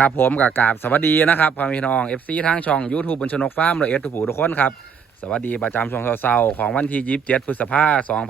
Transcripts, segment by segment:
ครับผมกับกาบสวัสดีนะครับพ่อพี่น้อง FC ทางช่อง YouTube บนชนกฟาร์มละเอียดทุกผู้ทุกคนครับ สวัสดีประจำช่วงเช้าๆของวันที่ 27พฤษภาคม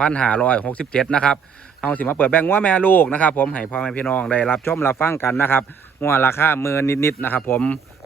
2567 นะครับเอาสิมาเปิดแบ่งว่าแม่ลูกนะครับผมให้พ่อแม่พี่น้องได้รับชมรับฟังกันนะครับว่าราคาหมื่นนิดๆนะครับผม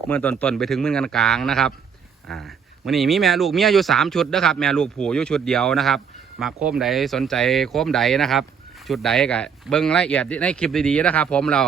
หมื่นต้นๆไปถึงหมื่นกลางๆนะครับอ่ามื่อนี้มีแม่ลูกเมียอยู่สามชุดนะครับแม่ลูกผูอยู่ชุดเดียวนะครับมาโคมใดสนใจโคมใดนะครับ ชุดใดก็เบิ้งรายละเอียดในคลิปดีๆนะครับ ผมเรา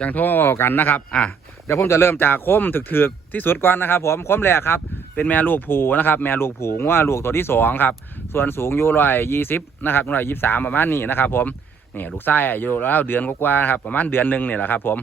จังโทรกันนะครับ อะเดี๋ยวผมจะเริ่มจากคมถึกๆที่สุดก่อนนะครับ ผมคมแรกครับ เป็นแม่ลูกผูนะครับ แม่ลูกผูงว่าลูกตัวที่สองครับ ส่วนสูงอยู่ร้อยยี่สิบนะครับร้อยยี่สามประมาณนี้นะครับ ผมนี่ลูกไส้อยู่แล้วเดือนกว่าๆครับ ประมาณเดือนหนึ่งเนี่ยแหละครับ ผม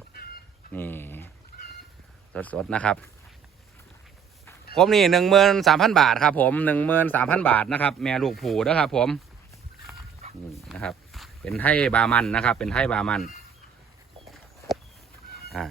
นี่สดๆนะครับผมนี่หนึ่งหมื่นสามพันบาทครับ ผมหนึ่งหมื่นสามพันบาทนะครับ แม่ลูกผูนะครับ ผมนี่นะครับ เป็นไทยบามันนะครับ เป็นไทยบามัน อ่า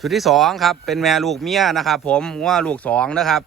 ชุดที่สองครับ เป็นแม่ลูกเมียนะครับผมว่าลูกสองนะครับ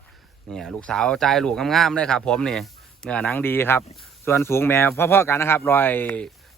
เนี่ยลูกสาวใจลูกงามๆเลยครับ ผมนี่เนื้อหนังดีครับ ส่วนสูงแม่พ่อๆกันนะครับรอย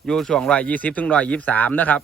อยู่ช่วงรอยยี่สิบถึงรอยยี่สิบสามนะครับ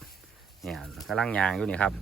เนี่ยกำลังยางอยู่นี่ครับ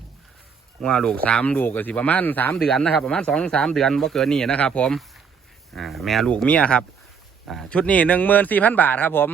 ว่าลูกสามลูกก็สิประมาณสามเดือนนะครับ ประมาณสองถึงสามเดือนบ่าเกินนี่นะครับ ผมอ่าแม่ลูกเมียครับอ่าชุดนี้หนึ่งหมื่นสี่พันบาทครับ ผม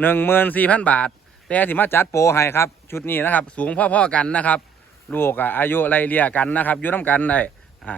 หนึ่งหมื่นสี่พันบาท แต่สิมาจัดโปรให้ครับ ชุดนี้นะครับ สูงพ่อๆกันนะครับ ลูกอะอายุไล่เลี่ยกันนะครับอยู่น้ากันได้อ่า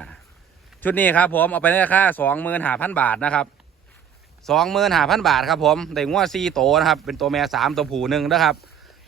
ชุดนี้ครับผมเอาไปในราคาสองหมื่นห้าพันบาทนะครับสองหมื่นห้าพันบาทครับผมได้งวซีโตนะครับ เป็นตัวแม่สามตัวผู้หนึ่งนะครับ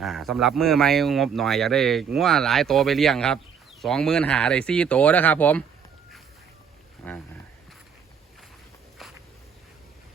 อ่าสำหรับมือไม่งบหน่อยอยากได้งวหลายตัวไปเลี้ยงครับสองหมื่นห้าได้ซีโตนะครับผมอ่า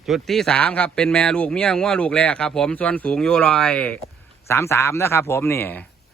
ชุดที่สามครับเป็นแม่ลูกเมียงวลูกแรกครับ ผมส่วนสูงอยู่รอยสามสามนะครับ ผมนี่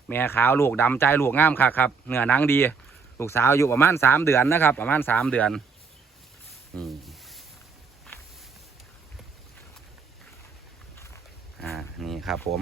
แม่ขาวลูกดำใจลูกงามครับครับเนื้อหนังดี ลูกสาวอยู่ประมาณสามเดือนนะครับ ประมาณสามเดือนอ่านี่ครับ ผม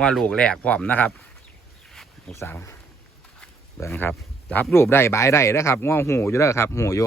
ว่าลูกแรกพร้อมนะครับ ลูกสาวเบิ่งครับ จับรูปได้บายได้นะครับว่าหูอยู่เด้อครับ หูอยู่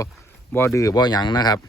บ่ดื้อบ่หยังนะครับ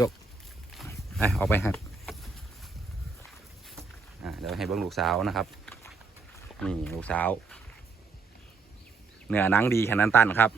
ลูกไอออกไปครับเดี๋ยวให้เบิ่งลูกสาวนะครับ นี่ลูกสาวเนื้อหนังดีแค่นั้นตันครับ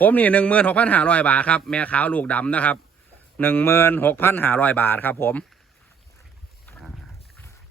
ผมนี่หนึ่งหมื่นหกพันห้าร้อยบาทครับ แม่ขาวลูกดำนะครับหนึ่งหมื่นหกพันห้าร้อยบาทครับ ผม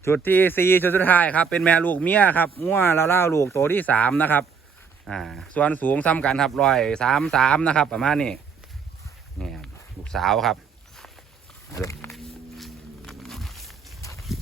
ชุดที่สี่ชุดสุดท้ายครับ เป็นแม่ลูกเมียครับง่วเล่าเล่าลูกโตที่สามนะครับ อ่า ส่วนสูงซ้ำกันครับร้อยสามสามนะครับ ประมาณนี้นี่ลูกสาวครับ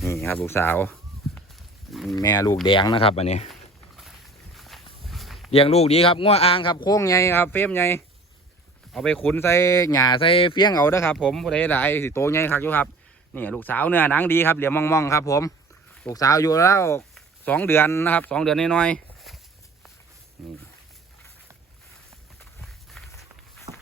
นี่ครับลูกสาว แม่ลูกแดงนะครับอันนี้เลี้ยงลูกดีครับง้ออ่างครับโค้งใหญ่ครับเฟมใหญ่เอาไปขุนใส่หญ้าใส่เฟี้ยงเอาเด้อครับ ผมผู้ใดหลายสิโตใหญ่คักอยู่ครับนี่ลูกสาวเนื้อหนังดีครับเหลี่ยมมองๆครับ ผม ลูกสาวอยู่แล้วสองเดือนนะครับสองเดือนน้อยๆนี่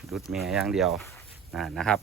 ดุดแม่อย่างเดียวนั่นนะครับ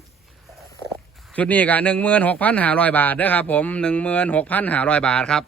ชุดนี้ก็หนึ่งหมื่นหกพันห้าร้อยบาทนะครับผมหนึ่งหมื่นหกพันห้าร้อยบาทครับ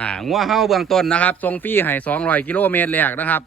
อ่างัวเฮาเบื้องต้นนะครับทรงฟรีให้สองร้อยกิโลเมตรแรกนะครับ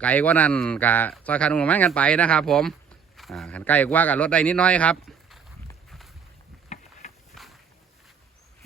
ไกลกว่านั้นกะซอยคานุงมันกันไปนะครับ ผมอ่าคันใกล้กว่ากับรถได้นิดน้อยครับ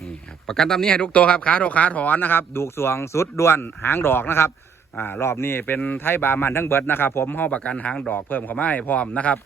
นี่ครับประกันตำนี้ให้ทุกตัวครับขาโทขาถอนนะครับ ดูกสวงสุดด้วนหางดอกนะครับอ่ารอบนี้เป็นไทยบามันทั้งเบิดนะครับ ผมเฮาประกันหางดอกเพิ่มเข้ามาให้พร้อมนะครับ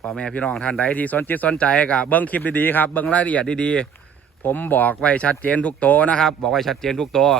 พ่อแม่พี่น้องท่านใดที่สนจิตสนใจกับเบิ้งคลิปดีๆครับเบิ้งรายละเอียดดีๆ ผมบอกไว้ชัดเจนทุกตัวนะครับ บอกไว้ชัดเจนทุกตัว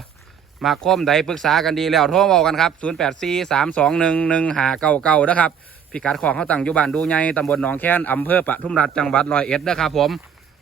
มาคมใดปรึกษากันดีแล้วโทรมาบอกกันครับ0 8 4 3 2 1 1 5 9 9นะครับพิกัดของเขาตั้งอยู่บ้านดูไงตำบลหนองแค้นอำเภอปะทุมราชจังหวัดร้อยเอ็ดนะครับผม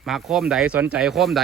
มาโคมใดสนใจโคมใด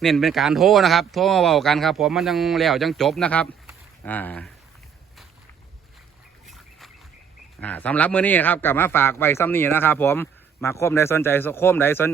เน้นเป็นการโทรนะครับโทรมาเว้ากันครับ ผมมันจังแล้วจังจบนะครับอ่าอ่าสำหรับมือนี้ครับกลับมาฝากไว้ซ้ำนี้นะครับผมมาโคมใดสนใจโคมใดสน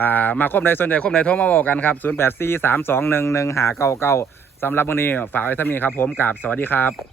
อ่ามาโคบใดสนใจโคบใดโทรมาบอกกันครับ0 8 4 3 2 1 1 5 9 9สำหรับวันนี้ฝากไว้เท่านี้ครับผมกับสวัสดีครับ